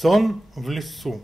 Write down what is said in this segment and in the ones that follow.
Сон в лесу.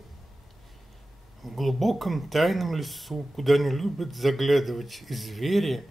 В глубоком тайном лесу, куда не любят заглядывать и звери,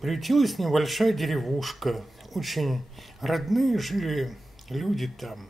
приютилась небольшая деревушка. Очень родные жили люди там.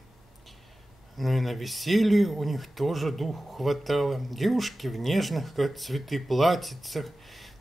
Но и на веселье у них тоже духу хватало. Девушки в нежных, как цветы, платьицах,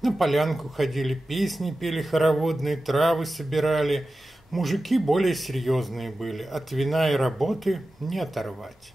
на полянку ходили, песни пели хороводные, травы собирали – Мужики более серьезные были, от вина и работы не оторвать.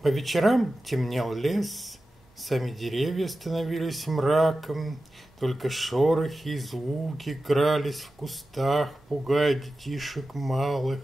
По вечерам темнел лес, сами деревья становились мраком, только шорохи и звуки крались в кустах, пугая детишек малых.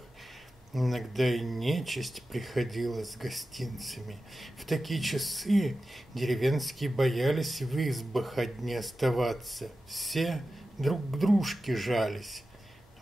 Иногда и нечисть приходила с гостинцами. В такие часы деревенские боялись в избах одни оставаться. Все друг к дружке жались.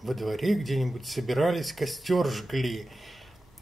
Во дворе где-нибудь собирались, костер жгли.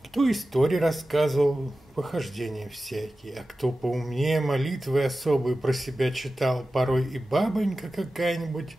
Кто истории рассказывал, похождения всякие, а кто поумнее молитвы особые про себя читал, порой и бабонька какая-нибудь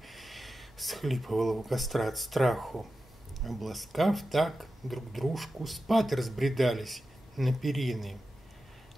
схлипывала у костра от страху. Обласкав так друг дружку, спать разбредались на перины.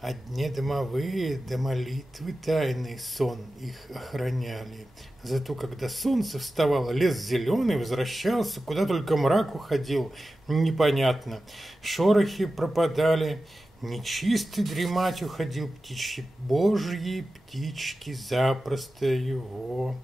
Дне домовые до молитвы тайный сон их охраняли. Зато когда солнце вставало, лес зеленый возвращался, куда только мрак уходил, непонятно. Шорохи пропадали, нечистый дремать уходил птичьи, божьи птички запросто его.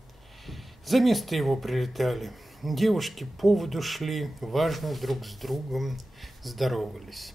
За место его прилетали. Девушки поводу шли, важно друг с другом здоровались.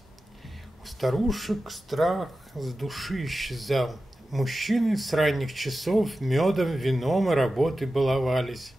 У старушек страх с души исчезал. Мужчины с ранних часов медом, вином и работой баловались.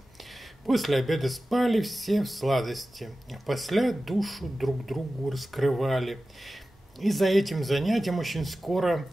После обеда спали все в сладости, а после душу друг другу раскрывали. И за этим занятием очень скоро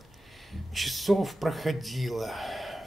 часов проходило.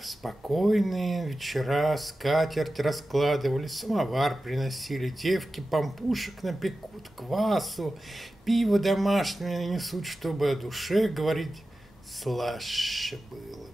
Спокойные вечера, скатерть раскладывали, самовар приносили, девки пампушек напекут, квасу, пиво домашнее несут, чтобы о душе говорить слаще было.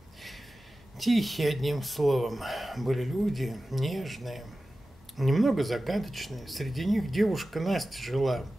Тихие, одним словом, были люди, нежные, немного загадочные. Среди них девушка Настя жила –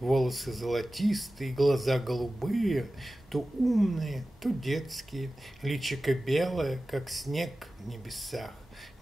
волосы золотистые, глаза голубые, то умные, то детские, личико белое, как снег в небесах.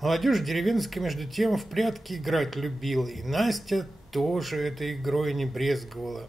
Молодежь деревенская между тем в прятки играть любила, и Настя тоже этой игрой не брезговала.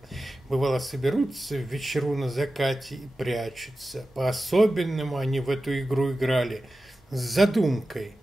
Бывало, соберутся в вечеру на закате и прячутся. По-особенному они в эту игру играли, с задумкой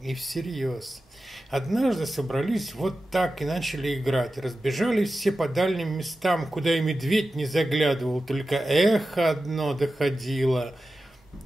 и всерьез. Однажды собрались вот так и начали играть. Разбежались все по дальним местам, куда и медведь не заглядывал, только эхо одно доходило.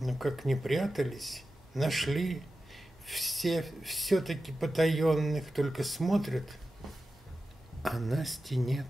Но как не прятались, нашли все все-таки потаенных, только смотрят, а Насти нет.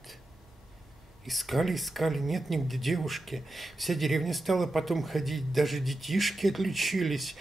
Искали, искали, нет нигде девушки. Вся деревня стала потом ходить, даже детишки отличились.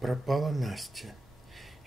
Пропала Настя.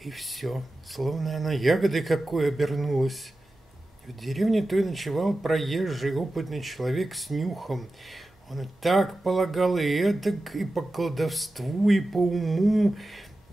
И все, словно она ягодой какой обернулась. В деревне той ночевал проезжий, опытный человек с нюхом. Он и так полагал и эдак, и по колдовству, и по уму,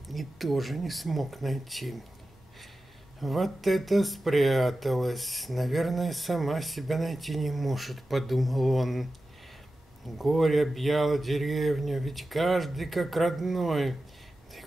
и тоже не смог найти. Вот это спряталась. Наверное, сама себя найти не может, подумал он. Горе объяло деревню, ведь каждый как родной –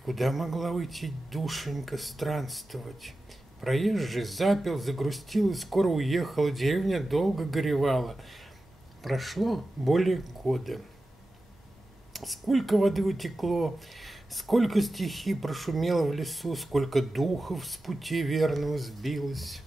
Куда могла уйти душенька странствовать? Проезжий запил, загрустил и скоро уехал. Деревня долго горевала. Прошло более года. Сколько воды утекло, сколько стихий прошумело в лесу, сколько духов с пути верного сбилось.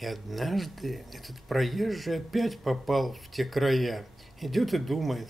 И однажды этот проезжий опять попал в те края. Идет и думает,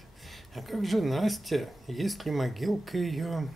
а как же Настя, есть ли могилка ее...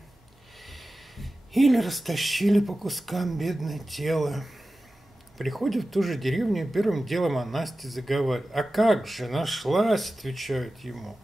Или растащили по кускам бедное тело. Приходят в ту же деревню, первым делом о Насте заговаривают. «А как же, нашлась!» – отвечают ему.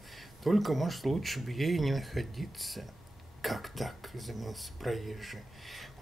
«Только, может, лучше бы ей не находиться». «Как так?» – изумился проезжий.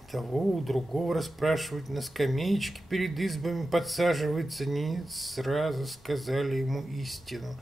У того, у другого расспрашивать на скамеечке перед избами подсаживается. Нет, сразу сказали ему истину,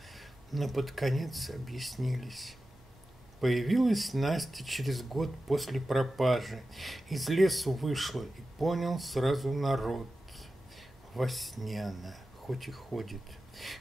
но под конец объяснились. Появилась Настя через год после пропажи. Из лесу вышла и понял сразу народ. Во сне она, хоть и ходит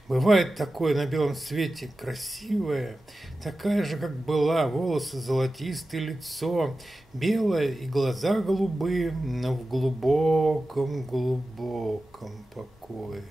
Бывает такое на белом свете, красивая, такая же, как была, волосы золотистые, лицо белое и глаза голубые, но в глубоком-глубоком покое.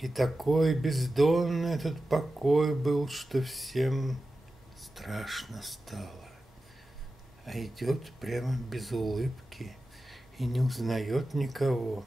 И такой бездонный этот покой был, что всем страшно стало. А идет прямо без улыбки и не узнает никого.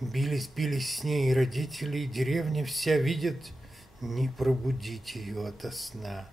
Бились, бились с ней и родители, и деревня вся видят, не пробудить ее ото сна.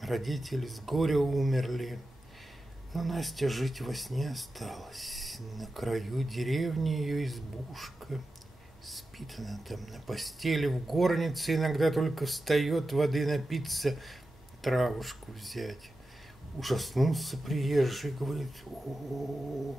Родители с горя умерли, но Настя жить во сне осталась. На краю деревни ее избушка. Спит она там на постели, в горнице, иногда только встает воды напиться, травушку взять. Ужаснулся приезжий, говорит, о,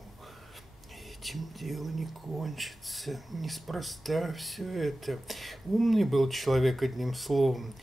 этим дело не кончится. Неспроста все это. Умный был человек, одним словом.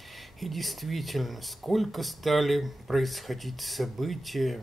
И действительно, сколько стали происходить события,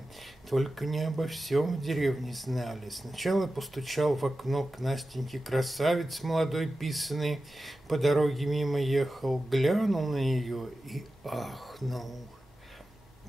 только не обо всем в деревне знали. Сначала постучал в окно к Настеньке красавец молодой писанный, по дороге мимо ехал, глянул на нее и ахнул.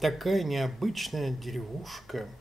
Такая необычная деревушка –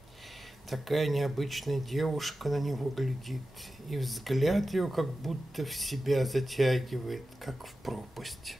Такая необычная девушка на него глядит, и взгляд ее как будто в себя затягивает, как в пропасть.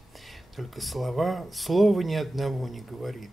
Только слова, слова ни одного не говорит.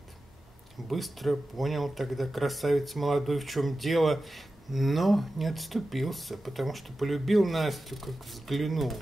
Быстро понял тогда красавец молодой, в чем дело, но не отступился, потому что полюбил Настю, как взглянул.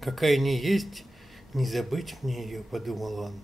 Какая не есть, не забыть мне ее, подумал он.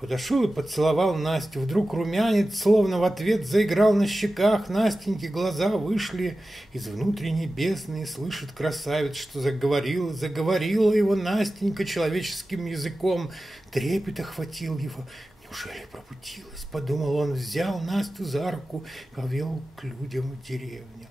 Подошел и поцеловал Настю. Вдруг румянец, словно в ответ, заиграл на щеках. Настеньки глаза вышли из внутренней бездны, и слышит красавец, что заговорила, заговорила его Настенька человеческим языком. Трепет охватил его. Неужели пробудилась? Подумал он, взял Настю за руку, повел к людям в деревню.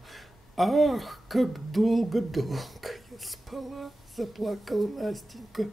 Ах, как долго-долго я спала, заплакала Настенька,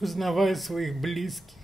узнавая своих близких.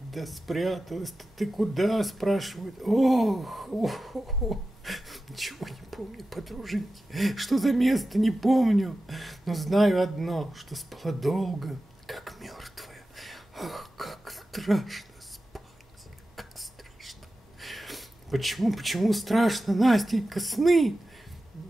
Да спряталась -то. ты куда, спрашивают. Ох, ох, ох. Ничего не помню, подруженьки. Что за место, не помню. Но знаю одно, что спала долго, как мертвая. Ах, как страшно спать, как страшно. Почему, почему страшно, Настенька, сны?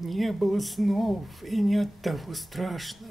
Не было снов, и не от того страшно.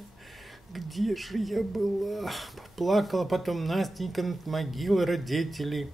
Где же я была? Поплакала потом Настенька над могилой родителей.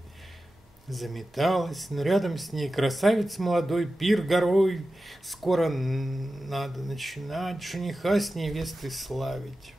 Заметалась, но рядом с ней красавец молодой, пир горой. Скоро надо начинать жениха с невестой славить.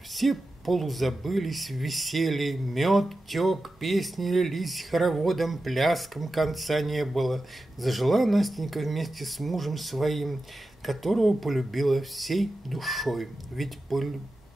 Все полузабылись в веселье, мед тек, песни лились хороводом, пляском конца не было. Зажила Настенька вместе с мужем своим, которого полюбила всей душой, ведь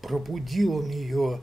пробудил он ее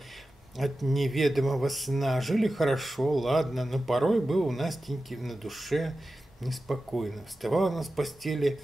от неведомого сна. Жили хорошо, ладно, но порой был у Настеньки на душе неспокойно. Вставала она с постели,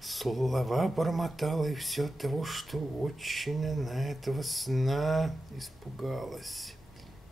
слова бормотала, и все того, что очень она этого сна испугалась.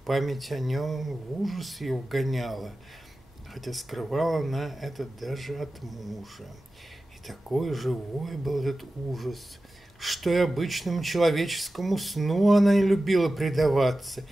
Память о нем в ужас ее вгоняла, хотя скрывала она это даже от мужа такой живой был этот ужас, что и обычному человеческому сну она не любила предаваться.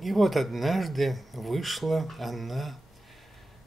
И вот однажды вышла она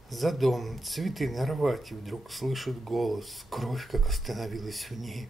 за дом, цветы нарвать, и вдруг слышит голос, кровь как остановилась в ней,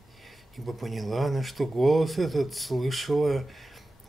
ибо поняла она, что голос этот слышала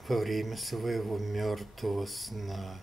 во время своего мертвого сна.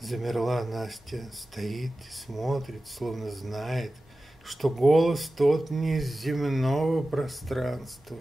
Замерла Настя, стоит и смотрит, словно знает – что голос тот не из земного пространства.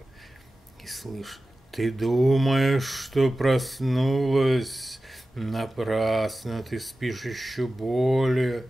И слышно, ты думаешь, что проснулась, напрасно ты спишь еще более,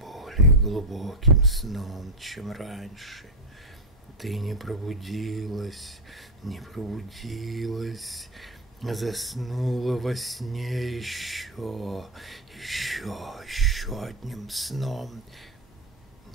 более глубоким сном, чем раньше. Ты не пробудилась, не пробудилась, заснула во сне еще, еще, еще одним сном,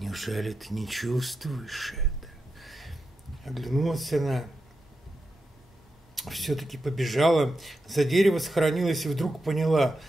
Неужели ты не чувствуешь это? Оглянулась она, все-таки побежала, за дерево сохранилась и вдруг поняла,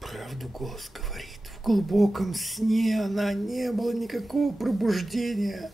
правду голос говорит, в глубоком сне она не было никакого пробуждения.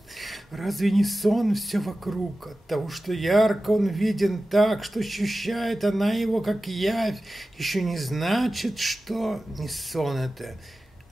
Разве не сон все вокруг? От того, что ярко он виден так, что ощущает она его как явь, еще не значит, что не сон это.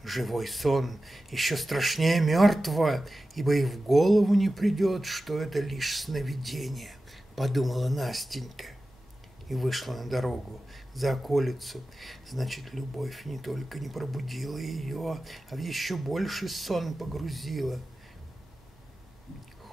Живой сон еще страшнее мертвого, ибо и в голову не придет, что это лишь сновидение, подумала Настенька и вышла на дорогу за околицу. Значит, любовь не только не пробудила ее, а в еще больший сон погрузила.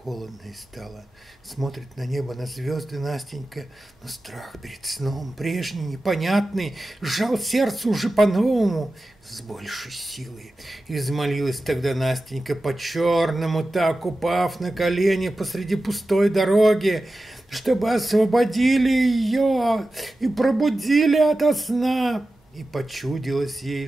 Холодно и стало. Смотрит на небо, на звезды Настенька, но страх перед сном, прежний, непонятный, сжал сердце уже по-новому, с большей силой. Измолилась тогда Настенька по-черному, так упав на колени посреди пустой дороги чтобы освободили ее и пробудили ото сна. И почудилось ей,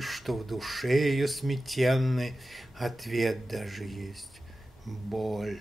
что в душе ее сметенный ответ даже есть. Боль,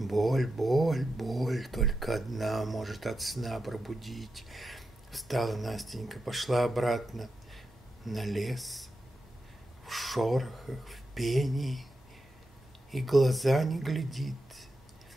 боль, боль, боль, только одна может от сна пробудить. Встала Настенька, пошла обратно на лес, в шорохах, в пении, и глаза не глядит.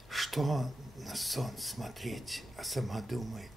Что на сон смотреть, а сама думает.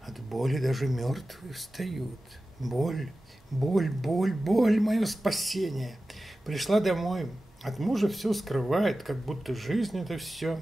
От боли даже мертвые встают. Боль, боль, боль, боль, мое спасение. Пришла домой, от мужа все скрывает, как будто жизнь это все,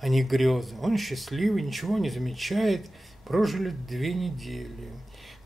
а не грезы. Он счастливый, ничего не замечает, прожили две недели.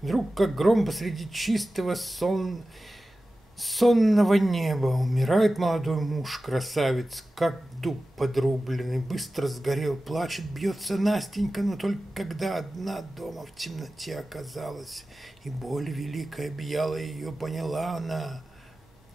Вдруг, как гром посреди чистого сон, сонного неба умирает молодой муж, красавец, как дуб подрубленный, быстро сгорел, плачет, бьется Настенька, но только когда одна дома в темноте оказалась, и боль великая объяла ее, поняла она,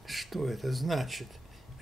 что это значит,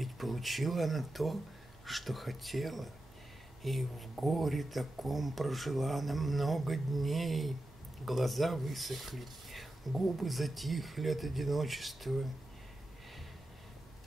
ведь получила она то, что хотела, и в горе таком прожила она много дней, глаза высохли, губы затихли от одиночества,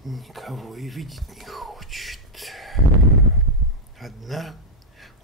никого и видеть не хочет. Одна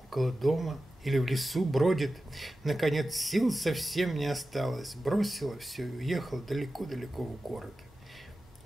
около дома или в лесу бродит. Наконец сил совсем не осталось. Бросила все и уехала далеко-далеко в город.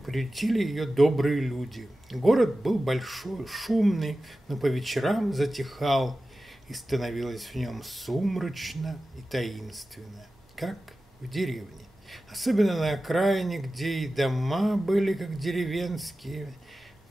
Прилетели ее добрые люди. Город был большой, шумный, но по вечерам затихал, и становилось в нем сумрачно и таинственно, как в деревне особенно на окраине, где и дома были как деревенские.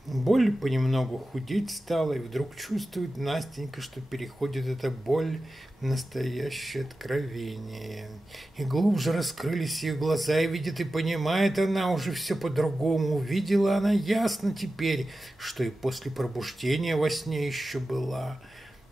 Боль понемногу худеть стала, и вдруг чувствует Настенька, что переходит эта боль в настоящее откровение. И глубже раскрылись ее глаза, и видит и понимает она уже все по-другому. Увидела она ясно теперь, что и после пробуждения во сне еще была.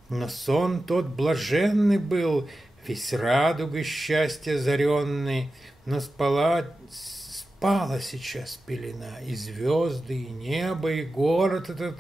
Но сон тот блаженный был, весь радугой счастья озаренный, но спала, спала сейчас пелена, и звезды, и небо, и город этот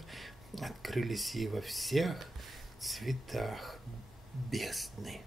открылись ей во всех цветах бездны.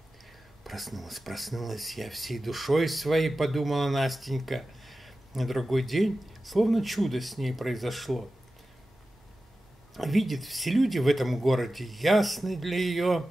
Проснулась, проснулась я всей душой своей, подумала Настенька. На другой день словно чудо с ней произошло. Видит, все люди в этом городе ясны для ее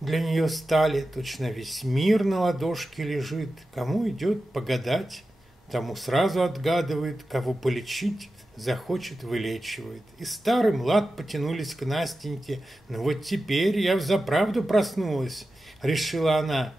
для нее стали, точно весь мир на ладошке лежит, кому идет погадать, тому сразу отгадывает, кого полечить, захочет, вылечивает. И старый млад потянулись к Настеньке, ну вот теперь я взаправду проснулась, решила она.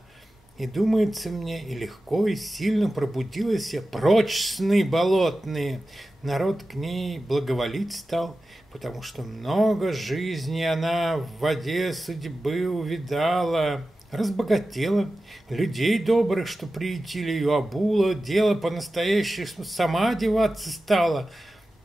И думается мне, и легко, и сильно пробудилась я, прочь сны болотные. Народ к ней благоволить стал, потому что много жизни она в воде судьбы увидала, разбогатела, людей добрых, что приютили ее, обула, дело по-настоящему сама одеваться стала.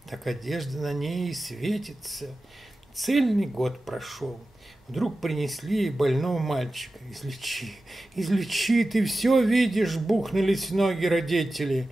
Так одежда на ней и светится. Цельный год прошел. Вдруг принесли ей больного мальчика. Излечи, излечи, ты все видишь, бухнулись ноги родители.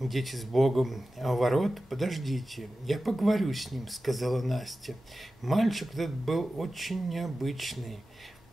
Идите с Богом, а ворот подождите, я поговорю с ним, сказала Настя. Мальчик этот был очень необычный.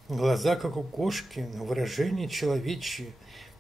Глаза, как у кошки, но выражение человечье.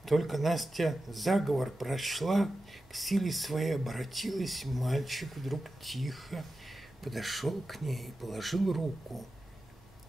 Только Настя заговор прошла, к силе своей обратилась, мальчик вдруг тихо подошел к ней и положил руку.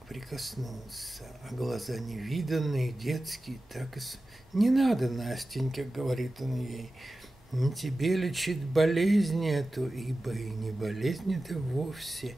Прикоснулся, а глаза невиданные, детские, так и... «Не надо, Настенька», — говорит он ей, — Не тебе лечит болезнь эту, ибо и не болезнь это вовсе.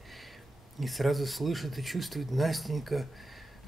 И сразу слышит и чувствует Настенька,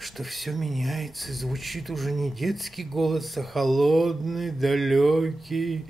что все меняется, звучит уже не детский голос, а холодный, далекий,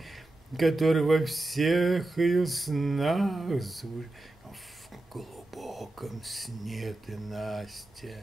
который во всех ее снах звучит. В глубоком сне ты, Настя,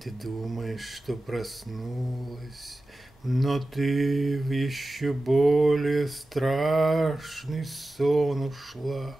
ты думаешь, что проснулась, но ты в еще более страшный сон ушла.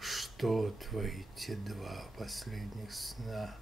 Что твои те два последних сна?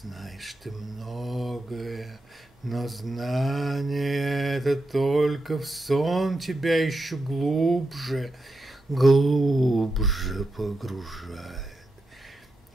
Знаешь ты многое, но знание это только в сон тебя еще глубже, глубже погружает.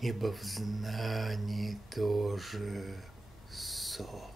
Ибо в знании тоже сон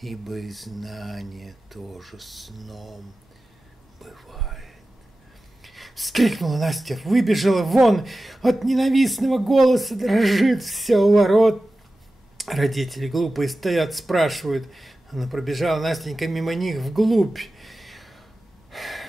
ибо и знание тоже сном бывает. Вскрикнула Настя, выбежала вон, от ненавистного голоса дрожит все у ворот. Родители глупые стоят, спрашивают. Она пробежала Настенька мимо них вглубь,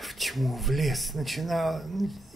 в тьму, в лес, начинала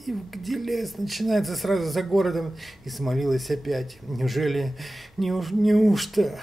и где лес начинается сразу за городом, и смолилась опять. Неужели, неуж, неужто,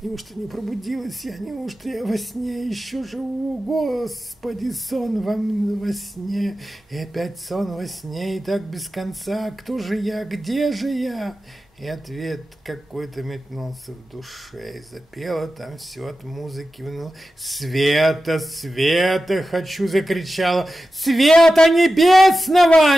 неужто не пробудилась я, неужто я во сне еще живу, Господи, сон во, во сне, и опять сон во сне, и так без конца, кто же я, где же я? И ответ какой-то метнулся в душе, и запела там все от музыки. Ну, «Света, света!» — хочу, закричала. «Света небесного,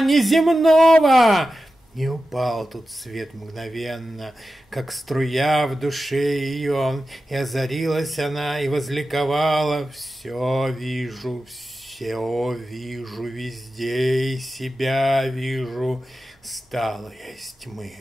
неземного!» И упал тут свет мгновенно, как струя в душе ее, и озарилась она, и возликовала. Все вижу, все вижу, везде и себя вижу. Стала я из тьмы,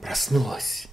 Проснулась.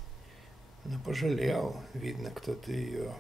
Но пожалел, видно, кто-то ее.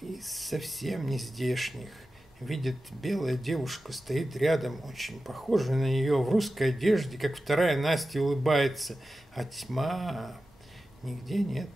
И совсем не здешних. Видит, белая девушка стоит рядом, очень похожая на нее, в русской одежде, как вторая Настя улыбается, а тьма нигде нет.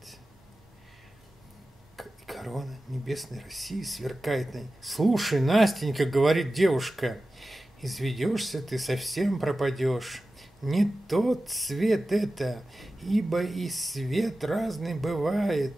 Корона небесной России сверкает на ней. «Слушай, Настенька, — говорит девушка, — изведешься ты, совсем пропадешь. Не тот свет это, ибо и свет разный бывает.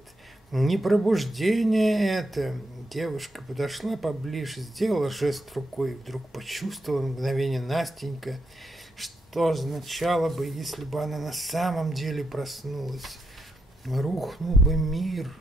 Не пробуждение это. Девушка подошла поближе, сделала жест рукой, и вдруг почувствовала мгновение Настенька, что означало бы, если бы она на самом деле проснулась. Рухнул бы мир,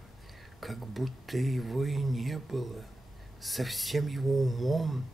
как будто его и не было, со всем его умом,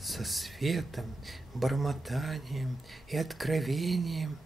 со светом, бормотанием и откровением.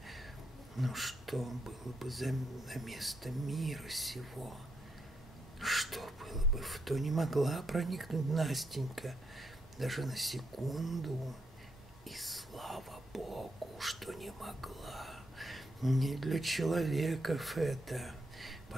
Но что было бы за, на место мира сего? Что было бы, в то не могла проникнуть Настенька даже на секунду. И слава Богу, что не могла. Не для человеков это.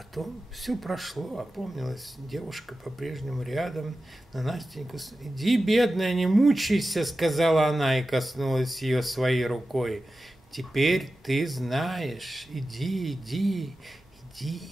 Потом все прошло, опомнилась девушка по-прежнему рядом, на Настеньку. «Иди, бедная, не мучайся», — сказала она и коснулась ее своей рукой. «Теперь ты знаешь, иди, иди, иди,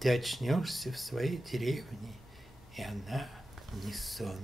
ты очнешься в своей деревне, и она не сон».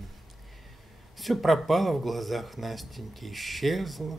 Все пропало в глазах Настеньки, исчезло,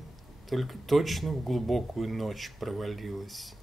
только точно в глубокую ночь провалилась.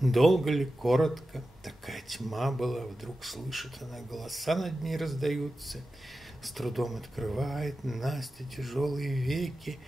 Долго ли, коротко, такая тьма была, вдруг слышит она, голоса над ней раздаются, с трудом открывает Настя тяжелые веки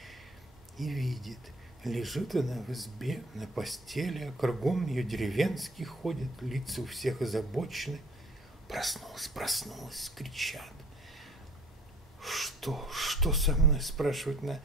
и видит, лежит она в избе на постели, а кругом ее деревенские ходят, лица у всех озабочены. Проснулась, проснулась, кричат. Что, что со мной, спрашивают на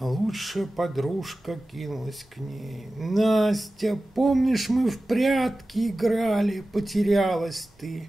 Лучшая подружка кинулась к ней. Настя, помнишь, мы в прятки играли, потерялась ты.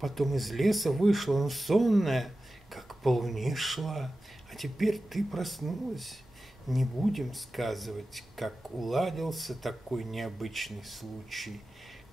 Потом из леса вышла, ну, сонная, как по луне шла. А теперь ты проснулась. Не будем сказывать, как уладился такой необычный случай.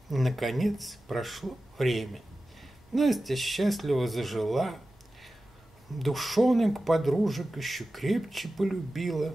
Наконец прошло время. Настя счастливо зажила, Душонок подружек еще крепче полюбила.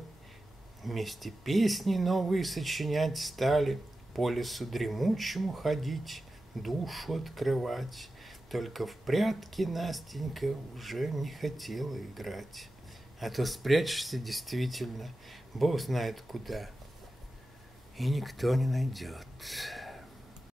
Вместе песни новые сочинять стали, По лесу дремучему ходить, душу открывать. Только в прятки Настенька уже не хотела играть. А то спрячешься действительно, Бог знает куда, и никто не найдет.